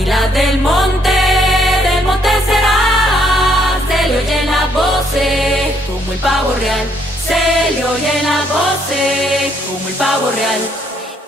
y la del monte, del monte será. Se le oyen las voces como el pavo real. Se le oyen las voces como el pavo real.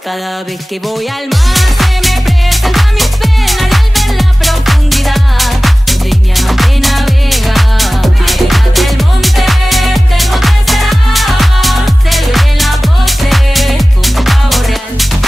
Cada vez que voy al mar.